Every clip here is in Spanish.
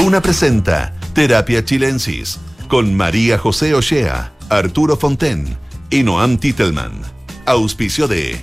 Duna presenta Terapia Chilensis con María José Ochea, Arturo Fonten y Noam Titelman. Auspicio de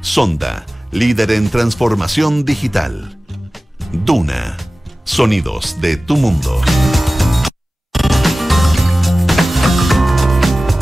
Sonda, líder en transformación digital. Duna, sonidos de tu mundo.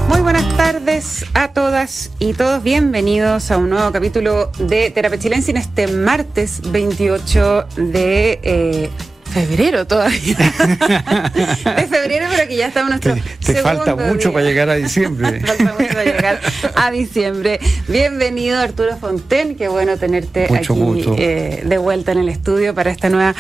Muy buenas tardes a todas y todos. Bienvenidos a un nuevo capítulo de Terapia en este martes 28 de eh, febrero todavía. de febrero, pero que ya estamos nuestro. Te, te falta mucho día. para llegar a diciembre. falta mucho para llegar a diciembre. Bienvenido Arturo Fonten, qué bueno tenerte Mucho aquí eh, de vuelta en el estudio para esta nueva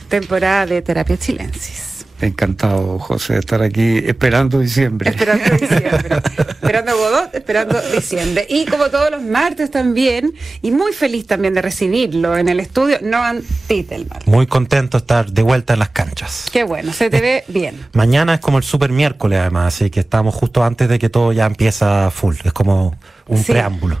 temporada de Terapia Chilensis. Encantado, José, de estar aquí esperando diciembre. Esperando diciembre. esperando Godot, esperando diciembre. Y como todos los martes también, y muy feliz también de recibirlo en el estudio, Noam Titelman. Muy contento de estar de vuelta en las canchas. Qué bueno, se te ve bien. Mañana es como el super miércoles además, así que estamos justo antes de que todo ya empieza full. Es como un Sí, preámbulo.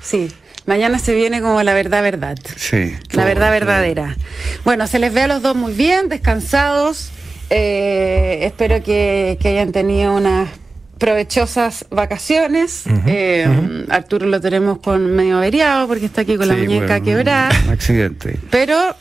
Sí. Mañana se viene como la verdad, verdad. Sí. La todo, verdad todo. verdadera. Bueno, se les ve a los dos muy bien, descansados. Eh, espero que, que hayan tenido unas provechosas vacaciones. Eh, Arturo lo tenemos con medio averiado porque está aquí con la muñeca bueno, quebrada. Un accidente. Pero,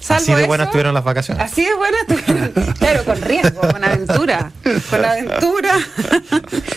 salvo Así de eso, buenas estuvieron las vacaciones. Así de buenas estuvieron. Claro, con riesgo, con aventura. Con aventura,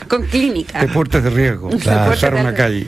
con clínica. Deportes de riesgo. Claro. Cruzar una calle.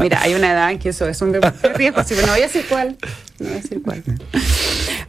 Mira, hay una edad en que eso es un deporte de riesgo, así que no voy a decir cuál. No voy a decir cuál.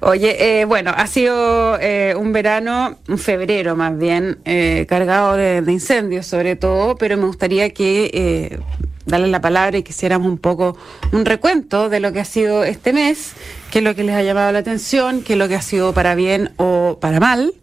Oye, eh, bueno, ha sido eh, un verano, un febrero más bien, eh, cargado de, de incendios sobre todo, pero me gustaría que eh, darle la palabra y que hiciéramos un poco un recuento de lo que ha sido este mes, qué es lo que les ha llamado la atención, qué es lo que ha sido para bien o para mal.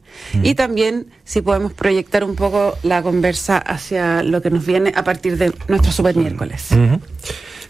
Y también si podemos proyectar un poco la conversa hacia lo que nos viene a partir de nuestro super miércoles. Ujú.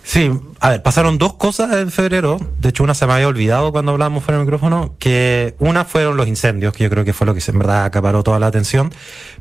Sí, a ver, pasaron dos cosas en febrero. De hecho, una se me había olvidado cuando hablábamos fuera del micrófono, que una fueron los incendios, que yo creo que fue lo que en verdad acaparó toda la atención,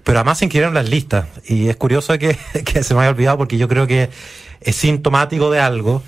pero además se incluyeron las listas. Y es curioso que, se me haya olvidado porque yo creo que es sintomático de algo,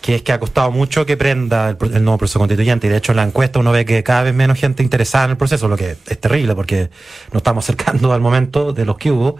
que es que ha costado mucho que prenda el, el nuevo proceso constituyente. Y de hecho en la encuesta uno ve que cada vez menos gente interesada en el proceso, lo que es terrible porque nos estamos acercando al momento de los que hubo.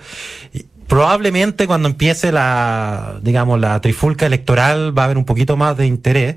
Probablemente cuando empiece la, digamos, la trifulca electoral va a haber un poquito más de interés.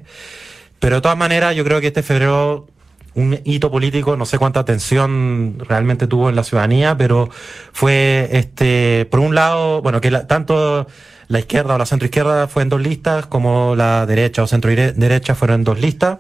Pero de todas maneras, yo creo que este febrero, un hito político, no sé cuánta atención realmente tuvo en la ciudadanía, pero fue este, por un lado, bueno, que la- tanto la izquierda o la centroizquierda fue en dos listas, como la derecha o centro derecha fueron en dos listas.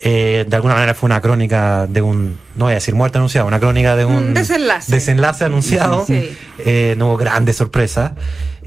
Eh, de alguna manera fue una crónica de un, no voy a decir muerte anunciada, una crónica de un Mm, desenlace. desenlace anunciado. Sí. Eh, no hubo grandes sorpresas.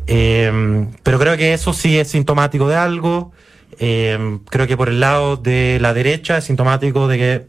Eh, pero creo que eso sí es sintomático de algo. Eh, creo que por el lado de la derecha es sintomático de que,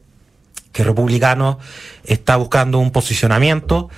que Republicano está buscando un posicionamiento.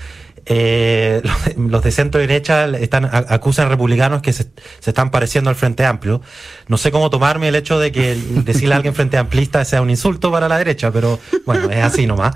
Eh, los, de, los de centro derecha están, acusan a republicanos que se, se están pareciendo al Frente Amplio. No sé cómo tomarme el hecho de que decirle a alguien Frente Amplista sea un insulto para la derecha, pero bueno, es así nomás.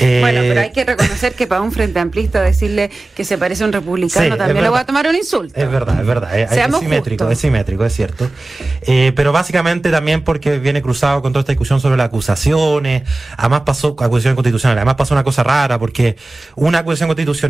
Eh, Bueno, pero hay que reconocer que para un frente amplista decirle que se parece a un republicano Sí, también le voy a tomar un insulto. Es verdad, es verdad. Es, simétrico, justos. es simétrico, es cierto. Eh, pero básicamente también porque viene cruzado con toda esta discusión sobre las acusaciones. Además pasó, acusación constitucional. Además pasó una cosa rara porque una acusación constitucional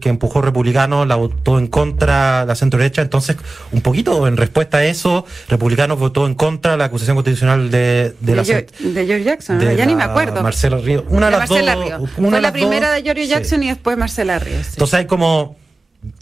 que empujó republicanos la votó en contra la centro derecha. Entonces, un poquito en respuesta a eso, republicanos votó en contra la acusación constitucional de, de de, la de George Jackson, de ya ni me acuerdo. Marcela Ríos. Una de las Marcela dos. Ríos. una Fue la primera dos, de George sí. Jackson y después Marcela Ríos. sí. Entonces hay como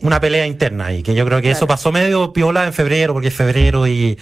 una pelea interna ahí, que yo creo que eso pasó medio piola en febrero, porque es febrero y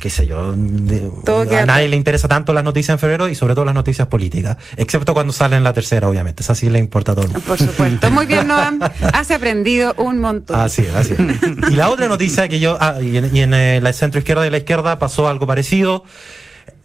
qué sé yo, de- a nadie le interesa tanto las noticias en febrero y sobre todo las noticias políticas, excepto cuando salen la tercera, obviamente, esa sí le importa a todo el mundo. Por supuesto. Muy bien, Noam. Has aprendido un montón. Así es, así es. Y la otra noticia que yo, ah, y en, y en, eh, la centro izquierda y la izquierda pasó algo parecido.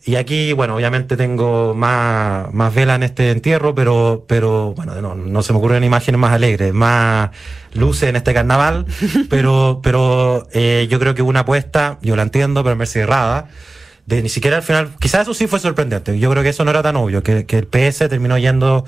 Y aquí, bueno, obviamente tengo más, más vela en este entierro, pero, pero bueno, no, no se me ocurren imágenes más alegres, más luces en este carnaval, pero, pero eh, yo creo que hubo una apuesta, yo la entiendo, pero me parece errada, de ni siquiera al final, quizás eso sí fue sorprendente, yo creo que eso no era tan obvio, que, que el PS terminó yendo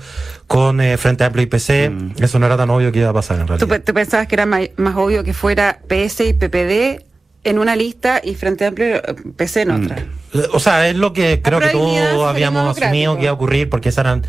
con eh, Frente Amplio y PC, eso no era tan obvio que iba a pasar en ¿Tú, realidad. pe- tú pensabas que era ma- más obvio que fuera PS y PPD en una lista y Frente Amplio eh, PC en otra? O sea, es lo que creo que todos habíamos asumido que iba a ocurrir, porque esas eran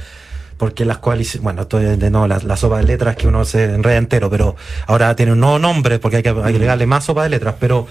porque las coaliciones, bueno, esto es de no, la, la sopa de letras que uno se enreda entero, pero ahora tiene un nuevo nombre porque hay que agregarle más sopa de letras, pero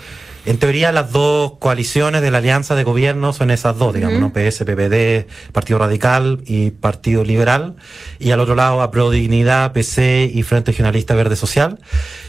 en teoría, las dos coaliciones de la alianza de gobierno son esas dos, digamos, ¿no? PS, PPD, Partido Radical y Partido Liberal. Y al otro lado, a Pro Dignidad, PC y Frente Regionalista Verde Social.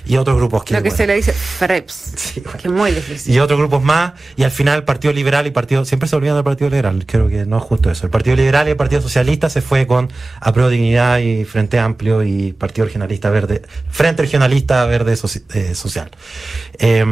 Y otros grupos que. Lo que bueno, se le dice FREPS, Sí, bueno. que muy difícil. y otros grupos más, y al final Partido Liberal y Partido, siempre se olvidan del Partido Liberal, creo que no es justo eso. El Partido Liberal y el Partido Socialista se fue con Apro Dignidad y Frente Amplio y Partido Regionalista Verde, Frente Regionalista Verde Soci- eh, Social. Eh,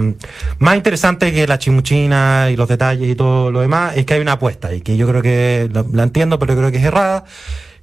más interesante que la chimuchina y los detalles y todo lo demás es que hay una apuesta y que yo creo que la, la entiendo, pero creo que es errada,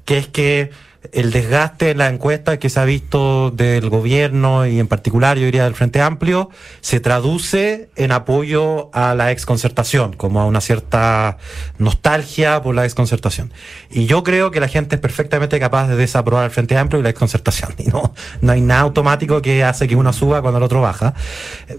que es que el desgaste en la encuesta que se ha visto del gobierno y en particular yo diría del Frente Amplio se traduce en apoyo a la exconcertación, como a una cierta nostalgia por la exconcertación. Y yo creo que la gente es perfectamente capaz de desaprobar el Frente Amplio y la exconcertación. Y no, no hay nada automático que hace que uno suba cuando el otro baja.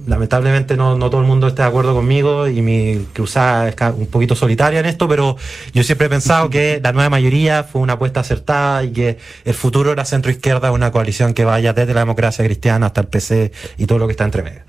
Lamentablemente no, no todo el mundo está de acuerdo conmigo y mi cruzada es un poquito solitaria en esto, pero yo siempre he pensado que la nueva mayoría fue una apuesta acertada y que el futuro de la centro izquierda es una coalición que vaya desde la democracia cristiana hasta el PC y todo lo que está entre medio.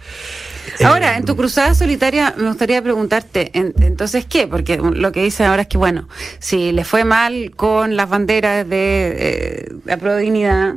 Ahora, Eh, en tu cruzada solitaria me gustaría preguntarte, en- entonces, ¿qué? Porque lo que dicen ahora es que, bueno, si le fue mal con las banderas de eh, la prodignidad,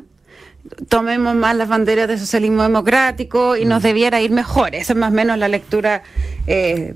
tomemos más las banderas del socialismo democrático y Mm. nos debiera ir mejor. Esa es más o menos la lectura eh,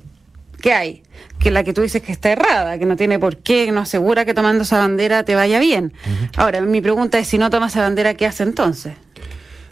que hay, que la que tú dices que está errada, que no tiene por qué, que no asegura que tomando esa bandera te vaya bien. Ahora, mi pregunta es, si no tomas esa bandera, ¿qué hace entonces?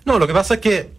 No, lo que pasa es que,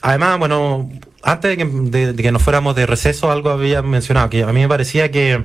además, bueno, antes de que, de- de que nos fuéramos de receso, algo había mencionado, que a mí me parecía que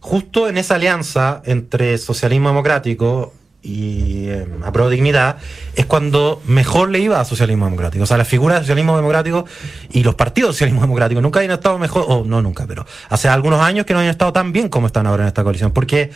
justo en esa alianza entre socialismo democrático y eh, a pro dignidad es cuando mejor le iba a socialismo democrático. O sea, la figura del socialismo democrático y los partidos del socialismo democrático nunca habían estado mejor, o no nunca, pero hace algunos años que no habían estado tan bien como están ahora en esta coalición. Porque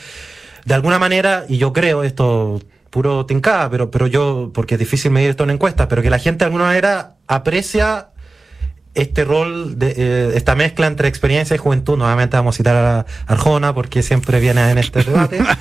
de alguna manera, y yo creo esto puro tincada, pero, pero yo, porque es difícil medir esto en encuestas, pero que la gente de alguna manera aprecia este rol, de, eh, esta mezcla entre experiencia y juventud. Nuevamente vamos a citar a Arjona porque siempre viene en este debate.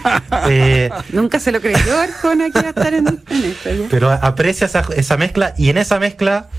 Eh, Nunca se lo creyó Arjona que iba a estar en, en esto. ¿ya? pero aprecia esa, esa mezcla y en esa mezcla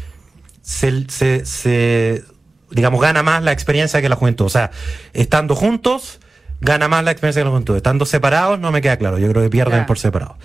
se, se- se, digamos, gana más la experiencia que la juventud. O sea, estando juntos, gana más la experiencia que la juventud. Estando separados, no me queda claro. Yo creo que pierden Claro. por separado.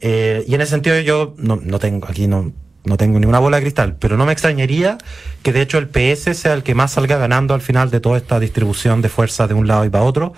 Eh, y en ese sentido yo no, no tengo, aquí no, no tengo ninguna bola de cristal, pero no me extrañaría que de hecho el PS sea el que más salga ganando al final de toda esta distribución de fuerzas de un lado y para otro,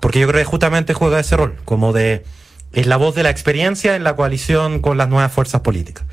porque yo creo que justamente juega ese rol, como de, es la voz de la experiencia en la coalición con las nuevas fuerzas políticas.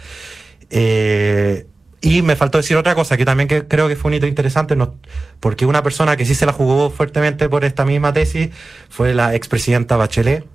Eh, y me faltó decir otra cosa que también que creo que fue un hito interesante, no- porque una persona que sí se la jugó fuertemente por esta misma tesis fue la expresidenta Bachelet.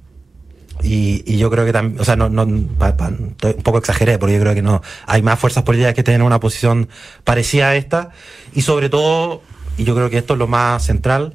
Y, yo creo que también, o sea, no, no, pa- pa- un poco exageré, porque yo creo que no, hay más fuerzas políticas que tienen una posición parecida a esta. Y sobre todo, y yo creo que esto es lo más central,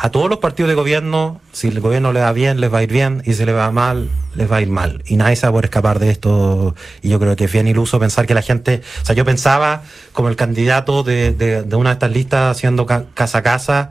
a todos los partidos de gobierno, si el gobierno le va bien, les va a ir bien, y si le va mal, les va a ir mal. Y nadie se va a escapar de esto. Y yo creo que es bien iluso pensar que la gente, o sea, yo pensaba como el candidato de, de, de una de estas listas haciendo ca- casa a casa,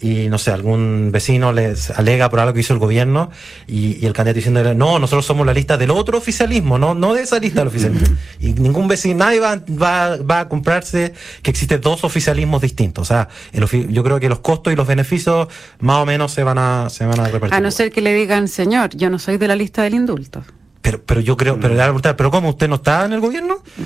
y no sé, algún vecino les alega por algo que hizo el gobierno y, y el candidato diciéndole, no, nosotros somos la lista del otro oficialismo, no, no de esa lista del oficialismo. y ningún vecino, nadie va, va, va a comprarse que existen dos oficialismos distintos. O sea, el ofi- yo creo que los costos y los beneficios más o menos se van a, se van a repartir. A no ser que le digan, señor, yo no soy de la lista del indulto. Pero, pero yo creo, pero, le van a preguntar, ¿pero cómo usted no está en el gobierno?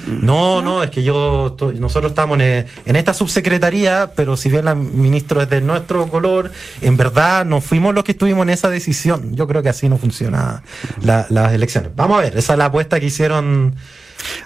No, no, es que yo, estoy- nosotros estamos en, en esta subsecretaría, pero si bien la ministro es de nuestro color, en verdad no fuimos los que estuvimos en esa decisión. Yo creo que así no funciona la- las elecciones. Vamos a ver, esa es la apuesta que hicieron.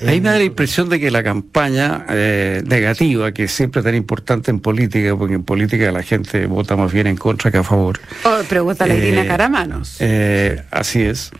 Ahí me da la eh, impresión de que la campaña eh, negativa, que es siempre tan importante en política, porque en política la gente vota más bien en contra que a favor. Oh, pregúntale a Eh, Irina Caramanos. Eh, así es.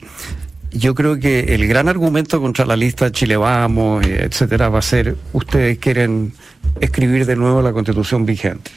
Yo creo que el gran argumento contra la lista Chile Vamos, eh, etcétera, va a ser ustedes quieren escribir de nuevo la constitución vigente.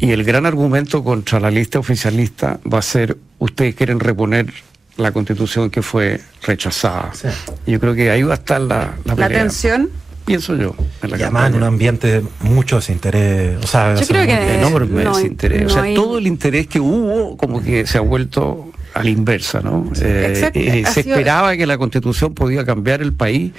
Y el gran argumento contra la lista oficialista va a ser ustedes quieren reponer la constitución que fue rechazada. Sí. Yo creo que ahí va a estar la, la La tensión. Pienso yo. En la Y además en un ambiente de mucho desinterés. O sea, Yo o sea, creo que- enorme no desinterés. no o sea, hay- todo el interés que hubo como que se ha vuelto a la inversa, ¿no? Eh, eh, se esperaba que la constitución podía cambiar el país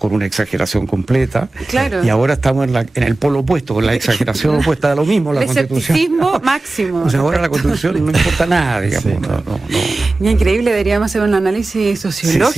con una exageración completa. Claro. Y ahora estamos en, la- en el polo opuesto, con la exageración opuesta de lo mismo, la El constitución. máximo. O sea, ahora la constitución no importa nada, digamos. Sí, no, claro. no, no. Y increíble, deberíamos hacer un análisis sociológico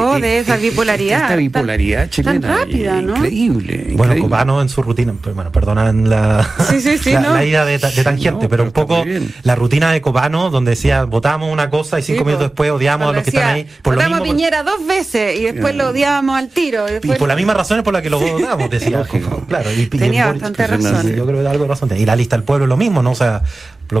Sí, sí, de eh, esa eh, bipolaridad. Esta tan- bipolaridad chilena. Tan rápida, ¿no? Increíble. Bueno, increíble. Copano en su rutina, pues, bueno, perdonan la, Sí, sí, sí, la, ¿no? la ida de, de tangente, No, pero un poco la rutina de Copano, donde decía, votamos una cosa y cinco Sí, minutos después odiamos a los que están ahí. Por lo votamos mismo, a Piñera dos veces y después lo odiábamos al tiro. Y, y por las mismas razones por las que lo votamos, decía. Lógico. claro, y, y Tenía Boric, bastante razón. Yo creo que algo de razón. Y la lista del pueblo lo mismo, ¿no? O sea, lo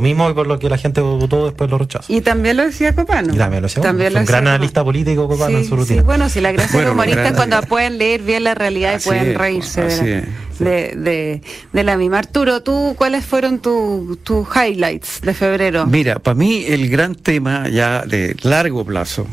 mismo por lo que la gente votó, después lo rechazó. Y también lo decía Copano. Y también lo decía, También lo un decía gran Copano. analista político Copano en Sí, su rutina. sí, bueno, si la gracia Bueno, gran- es cuando pueden leer bien la realidad y Así pueden es, reírse de, la- de, de- de la misma. Arturo, ¿tú cuáles fueron tu- tus highlights de febrero? Mira, para mí el gran tema ya de largo plazo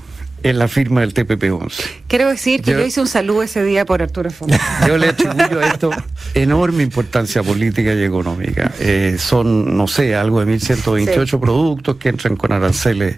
es la firma del TPP-11. Quiero decir que yo, Yo- hice un saludo ese día por Arturo Font. Yo le atribuyo a esto enorme importancia política y económica. Eh, son, no sé, algo de 1.128 productos que entran con aranceles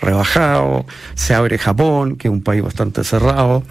rebajados. Se abre Japón, que es un país bastante cerrado.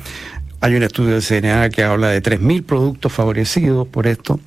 Hay un estudio de CNA que habla de 3.000 productos favorecidos por esto.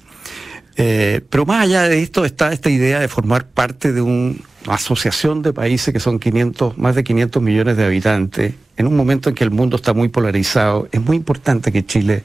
Eh, pero más allá de esto está esta idea de formar parte de una asociación de países que son 500, más de 500 millones de habitantes. En un momento en que el mundo está muy polarizado, es muy importante que Chile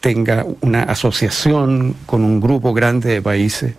tenga una asociación con un grupo grande de países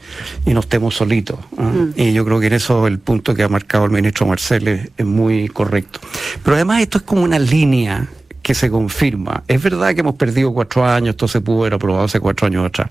y no estemos solitos. ¿ah? Y yo creo que en eso el punto que ha marcado el ministro Marcel es, es muy correcto. Pero además esto es como una línea que se confirma. Es verdad que hemos perdido cuatro años, esto se pudo haber aprobado hace cuatro años atrás,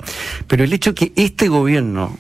pero el hecho que este gobierno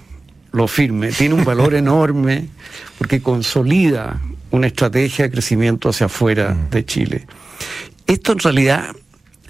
lo firme tiene un valor enorme porque consolida una estrategia de crecimiento hacia afuera de Chile. Esto en realidad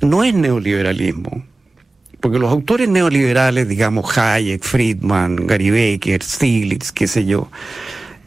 no es neoliberalismo, porque los autores neoliberales, digamos Hayek, Friedman, Gary Becker, Stiglitz, qué sé yo,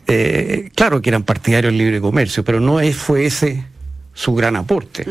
eh, claro que eran partidarios del libre comercio, pero no es, fue ese su gran aporte.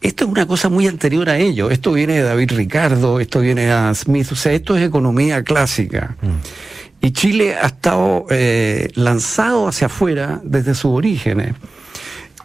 Esto es una cosa muy anterior a ello. Esto viene de David Ricardo, esto viene de Adam Smith, o sea, esto es economía clásica. Y Chile ha estado eh, lanzado hacia afuera desde sus orígenes.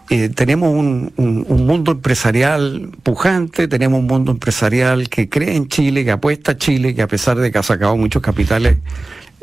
Eh, tenemos un, un- un mundo empresarial pujante, tenemos un mundo empresarial que cree en Chile, que apuesta a Chile, que a pesar de que ha sacado muchos capitales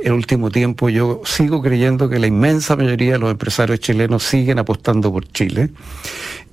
el último tiempo, yo sigo creyendo que la inmensa mayoría de los empresarios chilenos siguen apostando por Chile.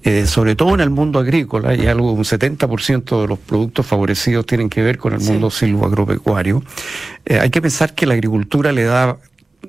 Eh, sobre todo en el mundo agrícola, y algo, un 70% de los productos favorecidos tienen que ver con el Sí. mundo silvoagropecuario. Eh, hay que pensar que la agricultura le da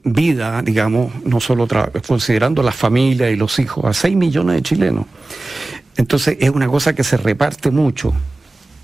vida, digamos, no solo considerando las familias y los hijos, a 6 millones de chilenos. Entonces es una cosa que se reparte mucho.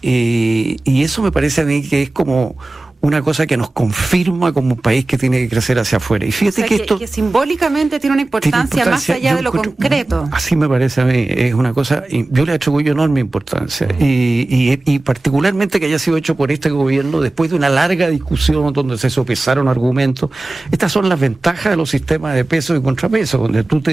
Y, y eso me parece a mí que es como una cosa que nos confirma como un país que tiene que crecer hacia afuera. Y O fíjate sea, que que, esto... que simbólicamente tiene una tiene importancia, más allá Yo de lo encuentro- concreto. Así me parece a mí, es una cosa, yo le atribuyo enorme importancia. Y, y- y particularmente que haya sido hecho por este gobierno después de una larga discusión donde se sopesaron argumentos. Estas son las ventajas de los sistemas de peso y contrapeso, donde tú te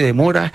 demoras,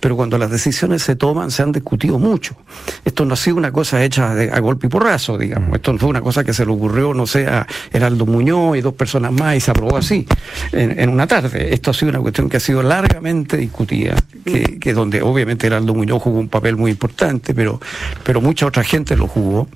pero cuando las decisiones se toman se han discutido mucho. Esto no ha sido una cosa hecha de- a golpe y porrazo, digamos. Esto no fue una cosa que se le ocurrió, no sé, a Heraldo Muñoz y dos personas más y se aprobó así, en, una tarde. Esto ha sido una cuestión que ha sido largamente discutida, que, donde obviamente Heraldo Muñoz jugó un papel muy importante, pero, pero mucha otra gente lo jugó.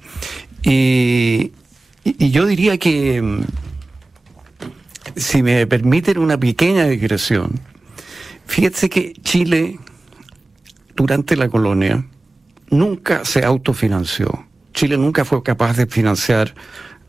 Y, y- y yo diría que, mm, si me permiten una pequeña digresión, fíjense que Chile, durante la colonia, nunca se autofinanció. Chile nunca fue capaz de financiar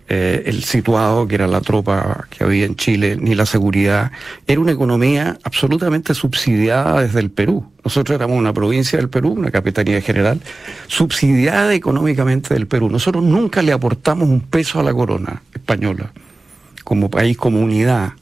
eh, el situado, que era la tropa que había en Chile, ni la seguridad. Era una economía absolutamente subsidiada desde el Perú. Nosotros éramos una provincia del Perú, una capitanía general, subsidiada económicamente del Perú. Nosotros nunca le aportamos un peso a la corona española, como país, como unidad.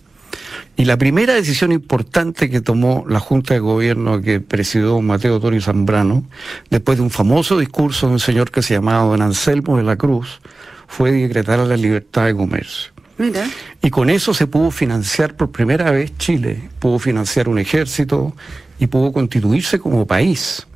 Y la primera decisión importante que tomó la Junta de Gobierno que presidió Mateo Torio Zambrano, después de un famoso discurso de un señor que se llamaba don Anselmo de la Cruz, fue decretar la libertad de comercio. Mira, Y con eso se pudo financiar por primera vez Chile, pudo financiar un ejército y pudo constituirse como país.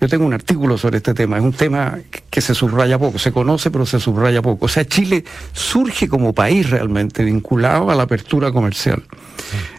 Yo tengo un artículo sobre este tema, es un tema que se subraya poco, se conoce pero se subraya poco. O sea, Chile surge como país realmente vinculado a la apertura comercial.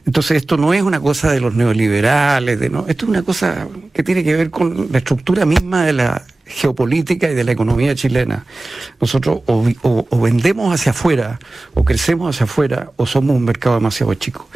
Entonces esto no es una cosa de los neoliberales, de, no, esto es una cosa que tiene que ver con la estructura misma de la geopolítica y de la economía chilena. Nosotros o, vendemos hacia afuera, o crecemos hacia afuera, o somos un mercado demasiado chico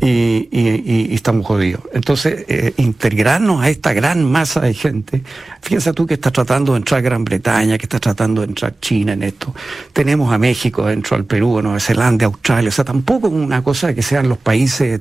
y, estamos jodidos. Entonces, eh, integrarnos a esta gran masa de gente, fíjense tú que estás tratando de entrar Gran Bretaña, que estás tratando de entrar China en esto. Tenemos a México dentro, al Perú, a Nueva Zelanda, Australia. O sea, tampoco es una cosa que sean los países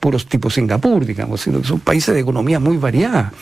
puros tipo Singapur, digamos, sino que son países de economía muy variada.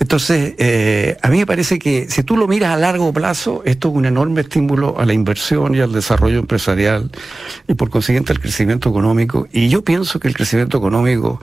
Entonces, eh, a mí me parece que si tú lo miras a largo plazo, esto es un enorme estímulo a la inversión y al desarrollo empresarial y por consiguiente al crecimiento económico. Y yo pienso que el crecimiento económico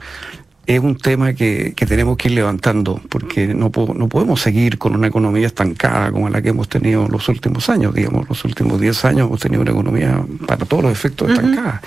es un tema que, tenemos que ir levantando, porque no, no podemos seguir con una economía estancada como la que hemos tenido en los últimos años, digamos, los últimos 10 años hemos tenido una economía para todos los efectos estancada.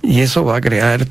Y eso va a crear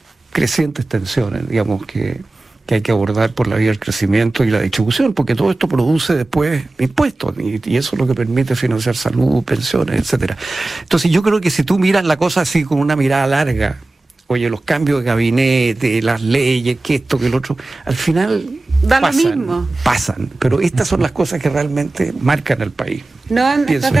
crecientes tensiones, digamos, que, que hay que abordar por la vía del crecimiento y la distribución, porque todo esto produce después impuestos y, eso es lo que permite financiar salud, pensiones, etcétera. Entonces yo creo que si tú miras la cosa así con una mirada larga, oye, los cambios de gabinete, las leyes, que esto, que el otro, al final da lo mismo. Pasan, pero estas son las cosas que realmente marcan al país. ¿No estás de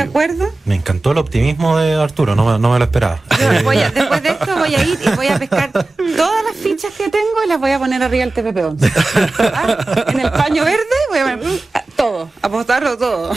acuerdo? Me encantó el optimismo de Arturo, no, no me lo esperaba. después de esto voy a ir y voy a pescar todas las fichas que tengo y las voy a poner arriba del TPP-11. Ah, en el paño verde voy a poner todo, apostarlo todo.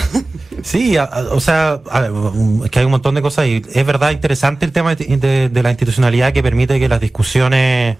Sí, o sea, es que hay un montón de cosas y es verdad interesante el tema de la institucionalidad que permite que las discusiones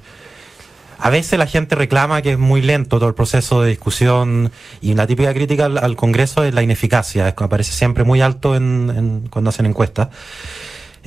a veces la gente reclama que es muy lento todo el proceso de discusión y la típica crítica al, Congreso es la ineficacia, aparece siempre muy alto en, cuando hacen encuestas.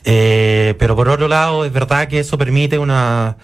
Eh, pero por otro lado, es verdad que eso permite una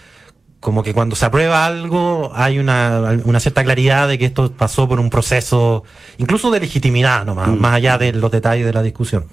como que cuando se aprueba algo hay una, una cierta claridad de que esto pasó por un proceso incluso de legitimidad nomás, mm. más allá de los detalles de la discusión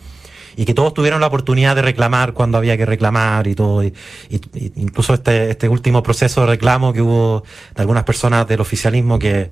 y que todos tuvieron la oportunidad de reclamar cuando había que reclamar y todo. Y, incluso este, este último proceso de reclamo que hubo de algunas personas del oficialismo que,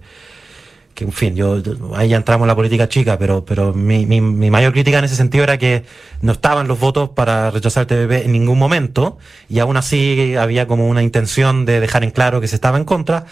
que en fin, yo ahí ya entramos en la política chica, pero, pero mi, mi, mi, mayor crítica en ese sentido era que no estaban los votos para rechazar el TPP en ningún momento, y aún así había como una intención de dejar en claro que se estaba en contra,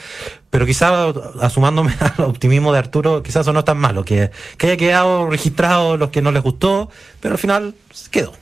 pero quizás, asumándome al optimismo de Arturo, quizás eso no es tan malo, que, que haya quedado registrado los que no les gustó, pero al final quedó.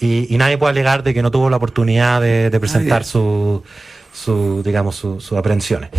Y, y nadie puede alegar de que no tuvo la oportunidad de, de presentar su su, digamos, sus su aprehensiones.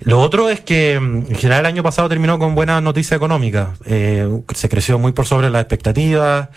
Lo otro es que mm, en general el año pasado terminó con buenas noticias económicas. Eh, se creció muy por sobre las expectativas.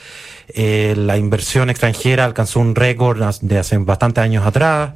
Eh, la inversión extranjera alcanzó un récord de hace bastantes años atrás,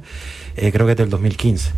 eh, creo que es del 2015.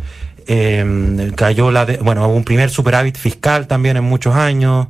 cayó la, bueno, hubo un primer superávit fiscal también en muchos años.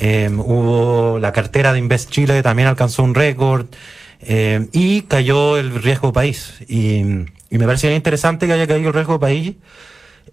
hubo la cartera de Invest Chile también alcanzó un récord. y cayó el riesgo país. Y y me parece interesante que haya caído el riesgo país,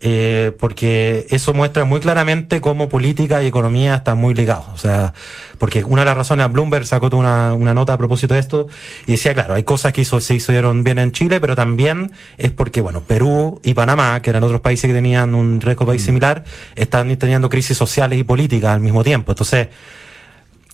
eh, porque eso muestra muy claramente cómo política y economía están muy ligados. O sea, porque una de las razones, Bloomberg sacó una, una nota a propósito de esto y decía, claro, hay cosas que hizo, se hicieron bien en Chile, pero también es porque, bueno, Perú y Panamá, que eran otros países que tenían un riesgo país mm. similar, están teniendo crisis sociales y políticas al mismo tiempo. Entonces,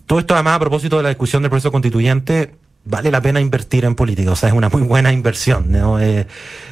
todo esto además a propósito de la discusión del proceso constituyente, vale la pena invertir en política, o sea, es una muy buena inversión. ¿no? Eh,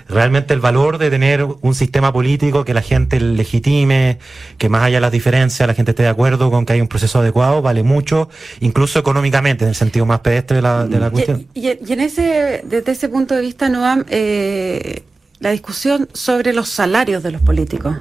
realmente el valor de tener un sistema político que la gente legitime, que más allá de las diferencias la gente esté de acuerdo con que hay un proceso adecuado, vale mucho, incluso económicamente, en el sentido más pedestre de la, de la cuestión. Y, en ese, desde ese punto de vista, Noam, eh, la discusión sobre los salarios de los políticos.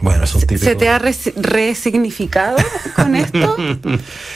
Bueno, es un típico... ¿Se te ha resignificado con esto?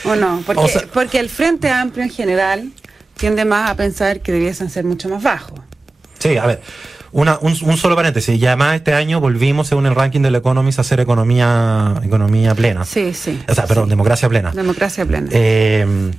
¿O no? Porque, porque el Frente Amplio en general tiende más a pensar que debiesen ser mucho más bajos. Sí, a ver. Una, un, solo paréntesis, y además este año volvimos según el ranking del Economist a hacer economía, economía plena. Sí, sí. O sea, perdón, democracia plena. Democracia plena. Eh,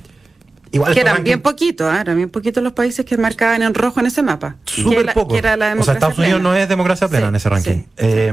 igual que eran bien poquitos, ¿eh? eran bien poquitos los países que marcaban en rojo en ese mapa. Súper poco. o sea, Estados Unidos no es democracia plena en ese ranking. Eh,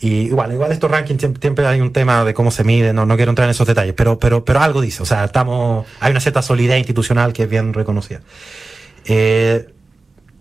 y igual, igual estos rankings siempre hay un tema de cómo se mide, no, no quiero entrar en esos detalles, pero, pero, pero algo dice, o sea, estamos, hay una cierta solidez institucional que es bien reconocida. Eh,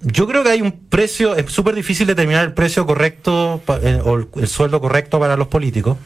yo creo que hay un precio, es súper difícil determinar el precio correcto eh, o el, sueldo correcto para los políticos.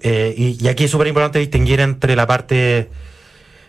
Eh, y, aquí es súper importante distinguir entre la parte,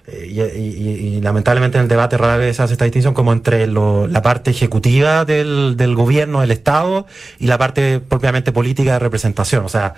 eh, y, lamentablemente en el debate rara vez se hace esta distinción, como entre la parte ejecutiva del, gobierno, del Estado, y la parte propiamente política de representación. O sea,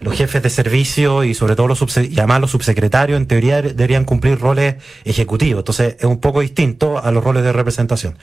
los jefes de servicio y sobre todo los, y los subsecretarios en teoría deberían cumplir roles ejecutivos. Entonces es un poco distinto a los roles de representación.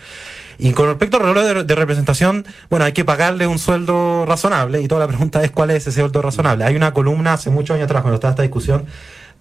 Y con respecto a los roles de, representación, bueno, hay que pagarle un sueldo razonable y toda la pregunta es cuál es ese sueldo razonable. Hay una columna hace muchos años atrás cuando estaba esta discusión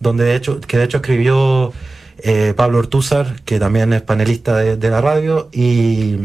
donde de hecho, que de hecho escribió eh, Pablo Ortúzar, que también es panelista de, de la radio, y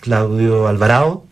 Claudio Alvarado,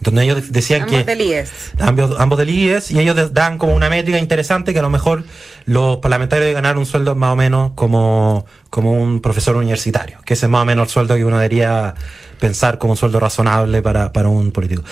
donde ellos decían ambos que... Del IES. Ambos, ambos del IES. Y ellos dan como una métrica interesante que a lo mejor los parlamentarios deben ganar un sueldo más o menos como, como un profesor universitario, que ese es más o menos el sueldo que uno debería pensar como un sueldo razonable para, para un político.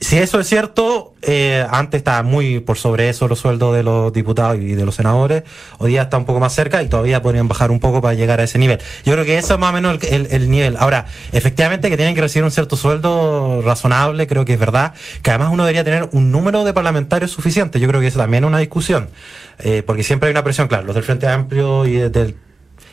Si eso es cierto, eh, antes estaba muy por sobre eso los sueldos de los diputados y de los senadores, hoy día está un poco más cerca y todavía podrían bajar un poco para llegar a ese nivel. Yo creo que eso es más o menos el, nivel. Ahora, efectivamente que tienen que recibir un cierto sueldo razonable, creo que es verdad, que además uno debería tener un número de parlamentarios suficiente, yo creo que eso también es una discusión, eh, porque siempre hay una presión, claro, los del Frente Amplio y del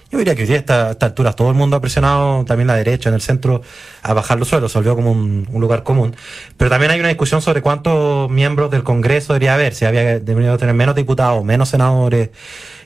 yo diría que hoy día a esta, altura todo el mundo ha presionado, también la derecha en el centro, a bajar los suelos, se volvió como un, lugar común. Pero también hay una discusión sobre cuántos miembros del Congreso debería haber, si había debería tener menos diputados, menos senadores,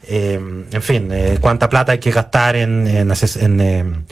eh, en fin, eh, cuánta plata hay que gastar en, en, en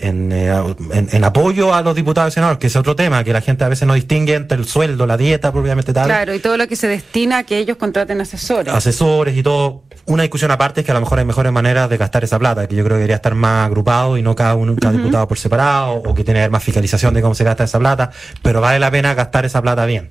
eh, en, apoyo a los diputados y senadores, que es otro tema, que la gente a veces no distingue entre el sueldo, la dieta propiamente tal. Claro, y todo lo que se destina a que ellos contraten asesores. Asesores y todo una discusión aparte es que a lo mejor hay mejores maneras de gastar esa plata, que yo creo que debería estar más agrupado y no cada uno, cada diputado por separado, o que tener más fiscalización de cómo se gasta esa plata, pero vale la pena gastar esa plata bien.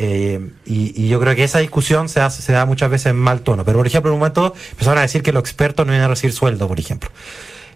Eh, y, yo creo que esa discusión se, hace, se da muchas veces en mal tono. Pero, por ejemplo, en un momento empezaron a decir que los expertos no iban a recibir sueldo, por ejemplo.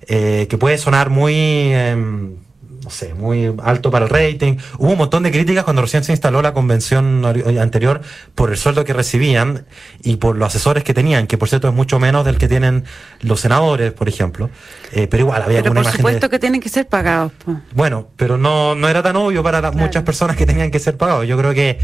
Eh, que puede sonar muy... Em, no sé, muy alto para el rating. Hubo un montón de críticas cuando recién se instaló la convención anterior por el sueldo que recibían y por los asesores que tenían, que por cierto es mucho menos del que tienen los senadores, por ejemplo. Eh, pero igual había pero por supuesto que tienen que ser pagados. Bueno, pero no, no era tan obvio para muchas personas que tenían que ser pagados. Yo creo que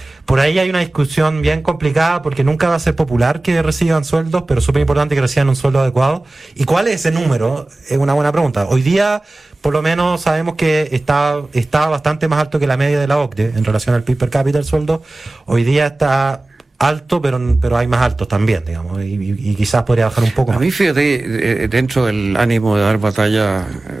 por ahí hay una discusión bien complicada porque nunca va a ser popular que reciban sueldos, pero súper importante que reciban un sueldo adecuado. ¿Y cuál es ese número? Es una buena pregunta. Hoy día, por lo menos, sabemos que está, está bastante más alto que la media de la OCDE en relación al PIB per cápita el sueldo. Hoy día está alto, pero, pero hay más altos también, digamos, y, quizás podría bajar un poco. A mí, fíjate, eh, dentro del ánimo de dar batalla eh,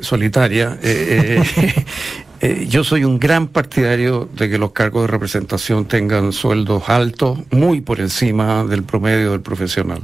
solitaria, eh, Eh, yo soy un gran partidario de que los cargos de representación tengan sueldos altos, muy por encima del promedio del profesional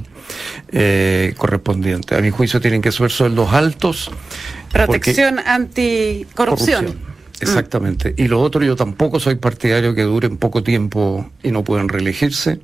eh, correspondiente. A mi juicio tienen que ser sueldos altos. Protección anticorrupción. Exactamente. Y lo otro, yo tampoco soy partidario que duren poco tiempo y no puedan reelegirse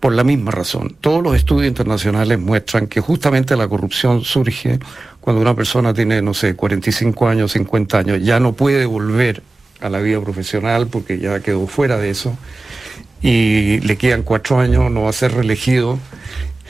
por la misma razón. Todos los estudios internacionales muestran que justamente la corrupción surge cuando una persona tiene, no sé, 45 años, 50 años, ya no puede volver a la vida profesional porque ya quedó fuera de eso y le quedan cuatro años, no va a ser reelegido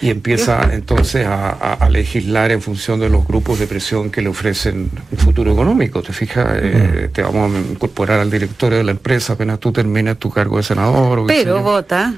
y empieza entonces a, legislar en función de los grupos de presión que le ofrecen un futuro económico. Te fijas, eh, te vamos a incorporar al directorio de la empresa apenas tú termines tu cargo de senador. pero vota,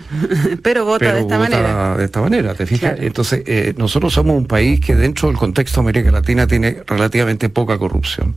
pero vota de esta manera. De esta manera, te fijas. Entonces, eh, nosotros somos un país que dentro del contexto de América Latina tiene relativamente poca corrupción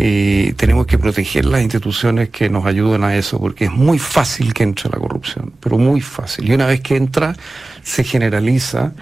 y tenemos que proteger las instituciones que nos ayuden a eso, porque es muy fácil que entre la corrupción, pero muy fácil. Y una vez que entra, se generaliza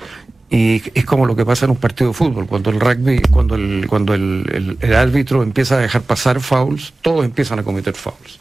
y es como lo que pasa en un partido de fútbol, cuando el rugby, cuando el, cuando el, árbitro empieza a dejar pasar fouls, todos empiezan a cometer fouls.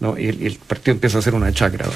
¿no? Y, el, partido empieza a ser una chacra.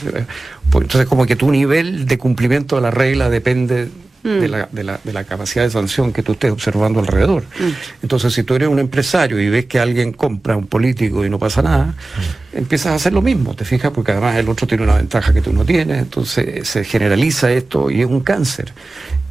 Pues entonces como que tu nivel de cumplimiento de la regla depende Mm. de, la, de, la, de, la, capacidad de sanción que tú estés observando alrededor. Mm. Entonces, si tú eres un empresario y ves que alguien compra a un político y no pasa nada, mm. empiezas a hacer lo mismo, te fijas, porque además el otro tiene una ventaja que tú no tienes, entonces se generaliza esto y es un cáncer.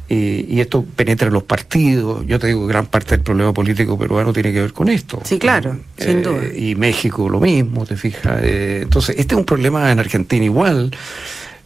Y, esto penetra en los partidos. Yo te digo, gran parte del problema político peruano tiene que ver con esto. Sí, claro, sin eh, duda. Y México lo mismo, te fijas. Eh, entonces, este es un problema en Argentina igual.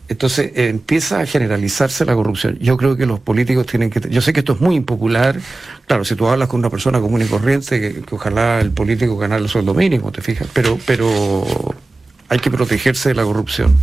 Entonces eh, empieza a generalizarse la corrupción. Yo creo que los políticos tienen que... Yo sé que esto es muy impopular. Claro, si tú hablas con una persona común y corriente, que, ojalá el político ganara el sueldo mínimo, te fijas, pero, pero hay que protegerse de la corrupción.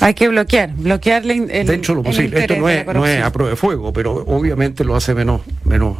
Hay que bloquear, bloquearle el, Dentro de lo posible. Esto no es, no es a prueba de fuego, pero obviamente lo hace menos, menos,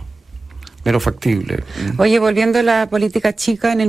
menos factible. Oye, volviendo a la política chica en el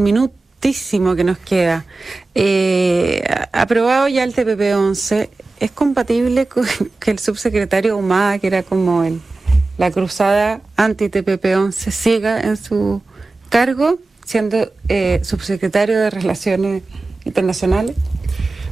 que nos queda. Eh, aprobado ya el TPP-11, ¿es compatible con que el subsecretario Humada, que era como el, la cruzada anti-TPP-11, siga en su cargo siendo eh, subsecretario de Relaciones Internacionales?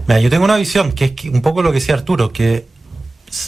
Mira, yo tengo una visión, que es un poco lo que decía Arturo, que,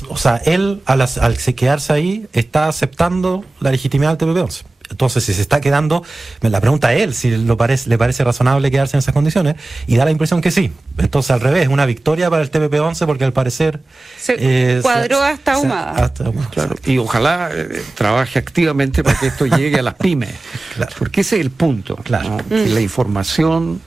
o sea, él al, al quedarse ahí está aceptando la legitimidad del TPP-11. Entonces, si se está quedando, me la pregunta a él si lo parece, le parece razonable quedarse en esas condiciones, y da la impresión que sí. Entonces, al revés, una victoria para el TPP-11 porque al parecer... Se eh, cuadró hasta ahumada. Claro. Y ojalá eh, trabaje activamente para que esto llegue a las pymes. Claro. Porque ese es el punto. Claro. Que la información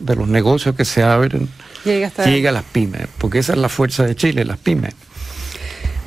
de los negocios que se abren llegue, a las pymes. Porque esa es la fuerza de Chile, las pymes.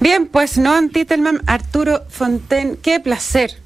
Bien, pues no Titelman, Arturo Fonten, qué placer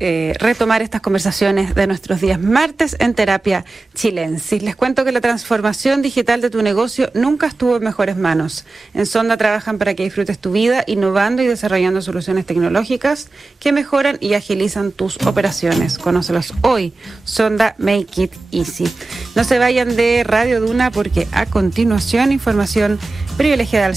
eh, retomar estas conversaciones de nuestros días martes en Terapia Chilensis. Les cuento que la transformación digital de tu negocio nunca estuvo en mejores manos. En Sonda trabajan para que disfrutes tu vida, innovando y desarrollando soluciones tecnológicas que mejoran y agilizan tus operaciones. Conócelos hoy. Sonda Make It Easy. No se vayan de Radio Duna porque a continuación información privilegiada al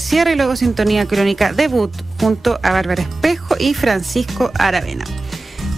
cierre y luego sintonía crónica debut junto a Bárbara Espejo y Francisco Aravena.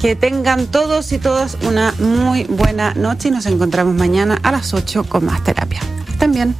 Que tengan todos y todas una muy buena noche y nos encontramos mañana a las 8 con más terapia. Estén bien.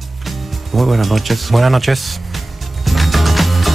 Muy buenas noches. Buenas noches.